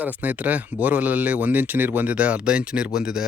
ನಮಸ್ಕಾರ ಸ್ನೇಹಿತರೆ ಬೋರ್ವೆಲಲ್ಲಿ ಒಂದು ಇಂಚು ನೀರು ಬಂದಿದೆ, ಅರ್ಧ ಇಂಚು ನೀರು ಬಂದಿದೆ.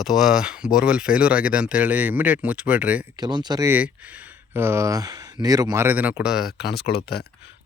ಅಥವಾ ಬೋರ್ವೆಲ್ ಫೇಲ್ಯೂರ್ ಆಗಿದೆ ಅಂತೇಳಿ ಇಮಿಡಿಯೇಟ್ ಮುಚ್ಚಬೇಡ್ರಿ ಕೆಲವೊಂದು ಸಾರಿ ನೀರು ಮಾರೇ ದಿನ ಕೂಡ ಕಾಣಿಸ್ಕೊಳ್ಳುತ್ತೆ.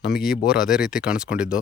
ನಮಗೆ ಈ ಬೋರ್ ಅದೇ ರೀತಿ ಕಾಣಿಸ್ಕೊಂಡಿದ್ದು.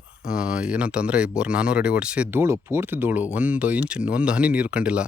ಏನಂತಂದರೆ ಈ ಬೋರ್ ನಾನ್ನೂರು ಅಡಿ ಓಡಿಸಿ ಧೂಳು, ಪೂರ್ತಿ ಧೂಳು, ಒಂದು ಇಂಚ್, ಒಂದು ಹನಿ ನೀರು ಕಂಡಿಲ್ಲ.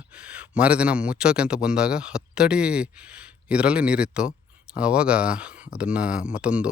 ಮಾರೇ ದಿನ ಮುಚ್ಚೋಕೆ ಅಂತ ಬಂದಾಗ ಹತ್ತಡಿ ಇದರಲ್ಲಿ ನೀರಿತ್ತು. ಆವಾಗ ಅದನ್ನು ಮತ್ತೊಂದು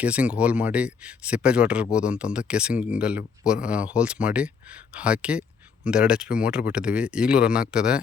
ಕೇಸಿಂಗ್ ಹೋಲ್ ಮಾಡಿ ಸಿಪ್ಪೇಜ್ ವಾಟರ್ ಇರ್ಬೋದು ಅಂತಂದು ಕೇಸಿಂಗಲ್ಲಿ ಹೋಲ್ಸ್ ಮಾಡಿ ಹಾಕಿ ಒಂದು ಎರಡು ಎಚ್ ಪಿ ಮೋಟ್ರ್ ಬಿಟ್ಟಿದ್ದೀವಿ. ಈಗಲೂ ರನ್ ಆಗ್ತಾಯಿದೆ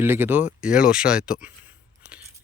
ಇಲ್ಲಿಗಿದು ಏಳು ವರ್ಷ ಆಯಿತು.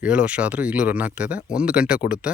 ಏಳು ವರ್ಷ ಆದರೂ ಈಗಲೂ ರನ್ ಆಗ್ತಾಯಿದೆ ಒಂದು ಗಂಟೆ ಕೊಡುತ್ತೆ.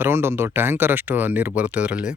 ಅರೌಂಡ್ ಒಂದು ಟ್ಯಾಂಕರ್ ಅಷ್ಟು ನೀರು ಬರುತ್ತೆ ಅದರಲ್ಲಿ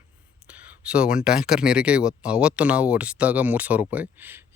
ಸೊ ಒಂದು ಟ್ಯಾಂಕರ್ ನೀರಿಗೆ ಇವತ್ತು ಅವತ್ತು ನಾವು ಒಡಿಸಿದಾಗ ಮೂರು ಸಾವಿರ ರೂಪಾಯಿ.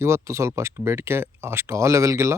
ಇವತ್ತು ಸ್ವಲ್ಪ ಅಷ್ಟು ಬೇಡಿಕೆ, ಅಷ್ಟು ಆ ಲೆವೆಲ್ಗಿಲ್ಲ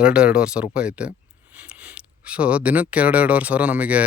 ಎರಡು, ಎರಡುವರೆ ಸಾವಿರ ರೂಪಾಯಿ ಐತೆ. ಸೊ ದಿನಕ್ಕೆ ಎರಡು, ಎರಡೂವರೆ ಸಾವಿರ ನಮಗೆ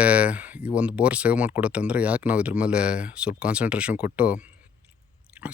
ಈ ಒಂದು ಬೋರ್ ಸೇವ್ ಮಾಡಿಕೊಡುತ್ತೆ ಅಂದರೆ ಯಾಕೆ ನಾವು ಇದ್ರ ಮೇಲೆ ಸ್ವಲ್ಪ ಕಾನ್ಸಂಟ್ರೇಷನ್ ಕೊಟ್ಟು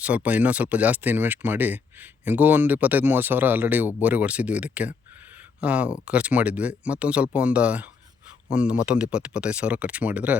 ಸ್ವಲ್ಪ ಇನ್ನೂ ಸ್ವಲ್ಪ ಜಾಸ್ತಿ ಇನ್ವೆಸ್ಟ್ ಮಾಡಿ, ಹೆಂಗೂ ಒಂದು ಇಪ್ಪತ್ತೈದು, ಮೂವತ್ತು ಸಾವಿರ ಆಲ್ರೆಡಿ ಬೋರಿಗೆ ಹೊಡೆಸಿದ್ವಿ ಇದಕ್ಕೆ. ಖರ್ಚು ಮಾಡಿದ್ವಿ. ಮತ್ತೊಂದು ಸ್ವಲ್ಪ ಒಂದು ಒಂದು ಮತ್ತೊಂದು ಇಪ್ಪತ್ತು, ಇಪ್ಪತ್ತೈದು ಸಾವಿರ ಖರ್ಚು ಮಾಡಿದರೆ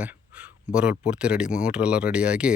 ಬೋರ್ವೆಲ್ ಪೂರ್ತಿ ರೆಡಿ ಮೋಟ್ರೆಲ್ಲ ರೆಡಿಯಾಗಿ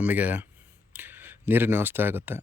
ನಮಗೆ ನೀರಿನ ವ್ಯವಸ್ಥೆ ಆಗುತ್ತೆ.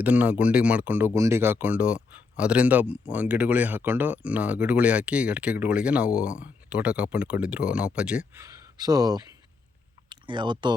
ಇದನ್ನು ಗುಂಡಿಗೆ ಮಾಡಿಕೊಂಡು, ಗುಂಡಿಗೆ ಹಾಕ್ಕೊಂಡು ಅದರಿಂದ ಗಿಡಗಳಿಗೆ ಹಾಕ್ಕೊಂಡು ನಾ ಗಿಡಗಳಿಗೆ ಹಾಕಿ ಅಡಿಕೆ ಗಿಡಗಳಿಗೆ ನಾವು ತೋಟ ಕಾಪಾಡ್ಕೊಂಡಿದ್ರು ನಾವು ಅಪ್ಪಾಜಿ. ಸೊ ಯಾವತ್ತೋ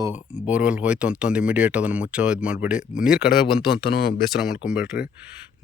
ಬೋರ್ವೆಲ್ ಹೋಯ್ತು ಅಂತಂದು ಇಮಿಡಿಯೇಟ್ ಅದನ್ನು ಮುಚ್ಚೋ ಇದು ಮಾಡಬೇಡಿ. ನೀರು ಕಡಿಮೆ ಬಂತು ಅಂತಲೂ ಬೇಸರ ಮಾಡ್ಕೊಬೇಡ್ರಿ.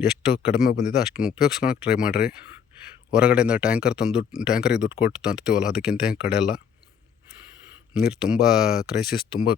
ಎಷ್ಟು ಕಡಿಮೆ ಬಂದಿದೆ ಅಷ್ಟನ್ನು ಉಪಯೋಗಿಸ್ಕೊಳಕ್ಕೆ ಟ್ರೈ ಮಾಡಿರಿ. ಹೊರಗಡೆಯಿಂದ ಟ್ಯಾಂಕರ್ ತಂದು, ಟ್ಯಾಂಕರಿಗೆ ದುಡ್ಡು ಕೊಟ್ಟು ತರ್ತೀವಲ್ಲ, ಅದಕ್ಕಿಂತ ಹೆಂಗೆ ಕಡೆಯಲ್ಲ ನೀರು ತುಂಬ ಕ್ರೈಸಿಸ್ ತುಂಬ,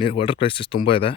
ನೀರು ವಾಟರ್ ಕ್ರೈಸಿಸ್ ತುಂಬ ಇದೆ.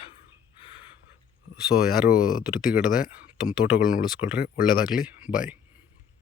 ಸೊ ಯಾರು ಧೃತಿಗೆಡದೆ ತಮ್ಮ ತೋಟಗಳನ್ನ ಉಳಿಸ್ಕೊಳ್ರಿ ಒಳ್ಳೆಯದಾಗಲಿ ಬಾಯ್